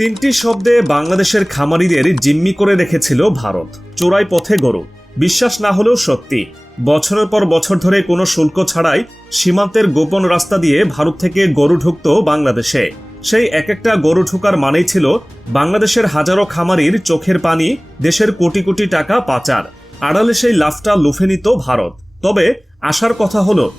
তিনটি শব্দে বাংলাদেশের খামারিদের জিম্মি করে রেখেছিল ভারত। চোরাই পথে গরু। বিশ্বাস না হলেও সত্যি। বছরের পর বছর ধরে কোনো শুল্ক ছাড়াই সীমান্তের গোপন রাস্তা দিয়ে ভারত থেকে গরু ঢুকত বাংলাদেশে। সেই এক একটা গরু ঢুকার মানেই ছিল বাংলাদেশের হাজারো খামারির চোখের পানি, দেশের কোটি কোটি টাকা পাচার। আড়ালে সেই লাফটা লুফে নিত ভারত। তবে আসার কথা হলো,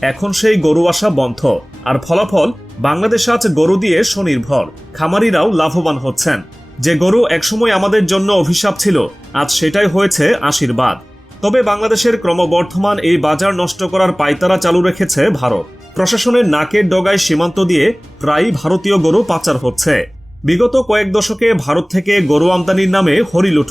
এখন সেই গরু আসা বন্ধ। আর ফলাফল, বাংলাদেশ আজ গরু দিয়ে স্বনির্ভর। খামারিরাও লাভবান হচ্ছেন। যে গরু একসময় আমাদের জন্য অভিশাপ ছিল, আজ সেটাই হয়েছে আশীর্বাদ। তবে বাংলাদেশের ক্রমবর্ধমান এই বাজার নষ্ট করার পাইতারা চালু রেখেছে ভারত। প্রশাসনের নাকের ডগায় সীমান্ত দিয়ে প্রায়ই ভারতীয় গরু পাচার হচ্ছে। বিগত কয়েক দশকে ভারত থেকে গরু আমদানির নামে হরিলুট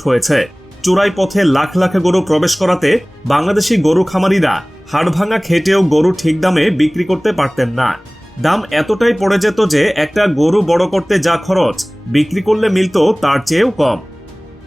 হয়েছে। চোরাই পথে লাখ লাখ গরু প্রবেশ করাতে বাংলাদেশি গরু খামারিরা হাড়ভাঙা খেটেও গরু ঠিক দামে বিক্রি করতে পারতেন না। দাম এতটাই পড়ে যেত যে একটা গরু বড় করতে যা খরচ, বিক্রি করলে মিলত তার চেয়েও কম।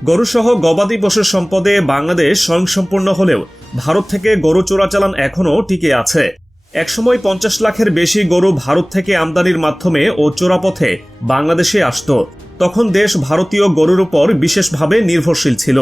গরুসহ গবাদি পশুর সম্পদে বাংলাদেশ স্বয়ংসম্পূর্ণ হলেও ভারত থেকে গরু চোরাচালান এখনও টিকে আছে। একসময় পঞ্চাশ লাখের বেশি গরু ভারত থেকে আমদানির মাধ্যমে ও চোরাপথে বাংলাদেশে আসতো। তখন দেশ ভারতীয় গরুর উপর বিশেষভাবে নির্ভরশীল ছিল।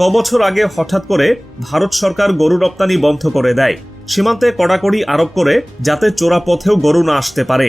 কবছর আগে হঠাৎ করে ভারত সরকার গরু রপ্তানি বন্ধ করে দেয়। সীমান্তে কড়াকড়ি আরোপ করে যাতে চোরা পথেও গরু না আসতে পারে।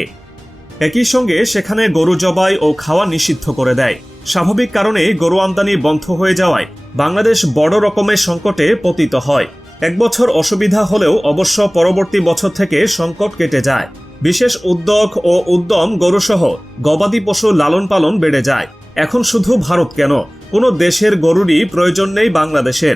একই সঙ্গে সেখানে গরু জবাই ও খাওয়া নিষিদ্ধ করে দেয়। স্বাভাবিক কারণে গরু আমদানি বন্ধ হয়ে যাওয়ায় বাংলাদেশ বড় রকমের সংকটে পতিত হয়। এক বছর অসুবিধা হলেও অবশ্য পরবর্তী বছর থেকে সংকট কেটে যায়। বিশেষ উদ্যোগ ও উদ্যম গরুসহ গবাদি পশু লালন পালন বেড়ে যায়। এখন শুধু ভারত কেন? কোনো দেশের গরুরই প্রয়োজন নেই বাংলাদেশের।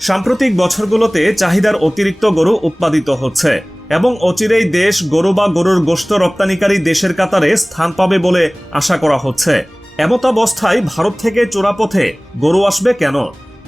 সাম্প্রতিক বছরগুলোতে চাহিদার অতিরিক্ত গরু উৎপাদিত হচ্ছে এবং অচিরেই দেশ গরু বা গরুর গোশত রপ্তানিকারী দেশের কাতারে স্থান পাবে বলে আশা করা হচ্ছে। এমতাবস্থায় ভারত থেকে চোরাপথে গরু আসবে কেন?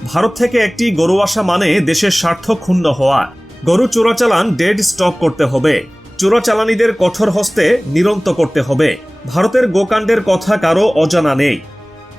ভারত থেকে একটি গরু আসা মানে দেশের স্বার্থ ক্ষুণ্ণ হওয়া। গরু চোরাচালান ডেড স্টপ করতে হবে। চোরাচালানিদের কঠোর হস্তে নিরন্ত করতে হবে। ভারতের গোকাণ্ডের কথা কারও অজানা নেই।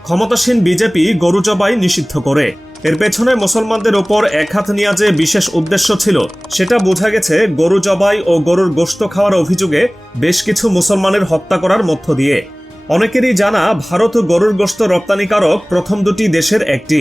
ক্ষমতাসীন বিজেপি গরু জবাই নিষিদ্ধ করে। এর পেছনে মুসলমানদের ওপর একহাত নেওয়া যে বিশেষ উদ্দেশ্য ছিল, সেটা বোঝা গেছে গরু জবাই ও গরুর গোশত খাওয়ার অভিযোগে বেশ কিছু মুসলমানের হত্যা করার মধ্য দিয়ে। অনেকেরই জানা, ভারত গরুর গোশত রপ্তানিকারক প্রথম দুটি দেশের একটি।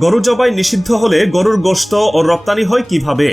গরু জবাই নিষিদ্ধ হলে গরুর গোশত ও রপ্তানি হয় কীভাবে?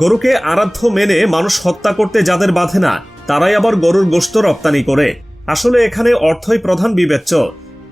গরুকে আরাধ্য মেনে মানুষ হত্যা করতে যাদের বাধে না, তারাই আবার গরুর গোশত রপ্তানি করে। আসলে এখানে অর্থই প্রধান বিবেচ্য।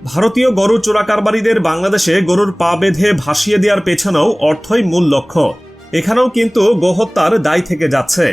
ভারতীয় গরু চোরাকারবারীদের বাংলাদেশে গরুর পা বেঁধে ভাসিয়ে দেওয়ার পেছনেও অর্থই মূল লক্ষ্য। এখানেও কিন্তু গোহত্যার দায় থেকে যাচ্ছে।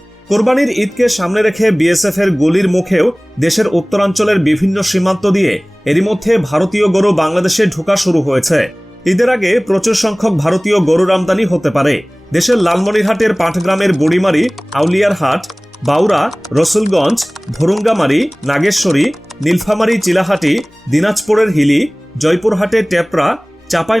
কোরবানির ঈদকে সামনে রেখে বিএসএফ এর গুলির মুখেও দেশের উত্তরাঞ্চলের বিভিন্ন সীমান্ত দিয়ে এরই মধ্যে ভারতীয় গরু বাংলাদেশে ঢোকা শুরু হয়েছে। ঈদের আগে প্রচুর সংখ্যক ভারতীয় গরুর আমদানি হতে পারে। দেশের লালমনিরহাটের পাটগ্রামের বুড়িমারি, আউলিয়ার হাট, বাউরা, রসুলগঞ্জ, ভরুঙ্গামারি, নাগেশ্বরী, নীলফামারি, চিলাহাটি, দিনাজপুরের হিলি জয়পুরহাটের টেপরা, চাপাই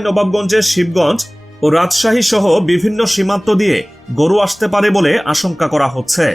নবাবগঞ্জের শিবগঞ্জ ও রাজশাহী সহ বিভিন্ন সীমান্ত দিয়ে গরু আসতে পারে বলে আশঙ্কা করা হচ্ছে।